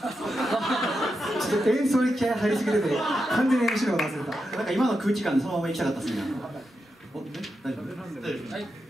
と演奏に気合入りすぎてて完全に MC のこと忘れた。なんか今の空気感でそのまま行きたかったですね。大丈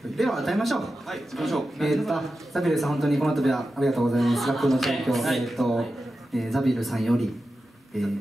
夫？では歌いましょう。はい。行きましょう。えー、っとザビエルさん本当にこの度はありがとうございます。楽の提供、はい。えー、っと、えーザビエルさんより、えー、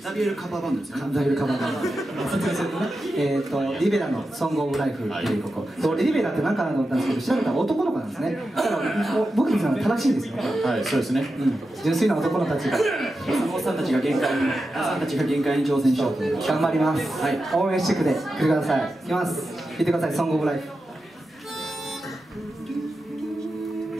ザビエルカバーバンドですよね。ザビエルカバーバンド。えー、っとリベラの「ソング・オブ・ライフ」とい。うここ、でリベラって何かなと思ったんですけど調べたら男の子なんですね。だから僕に言うのは正しいんですよ、はいそうですねうん、純粋な男の子たちがおっさんたちが限界におっさんたちが限界に挑戦しようと頑張ります、はい応援してくれてくださいいきます聞いてください「ソング・オブ・ライフ」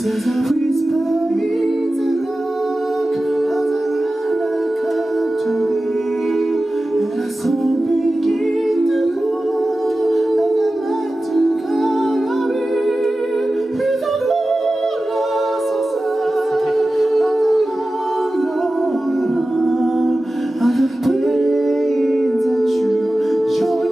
Since I